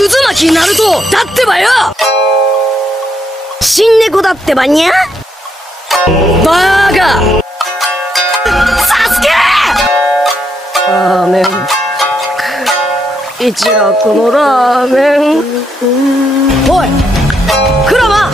渦巻きなるとだってばよ。新猫だってばにゃ？バーガー。サスケ！ラーメン。一楽のラーメン。おいクラマ！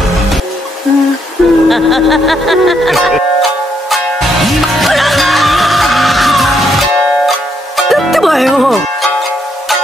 だってばよ。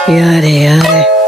やれやれ。